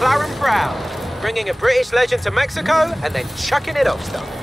McLaren Brown, bringing a British legend to Mexico and then chucking it off stuff.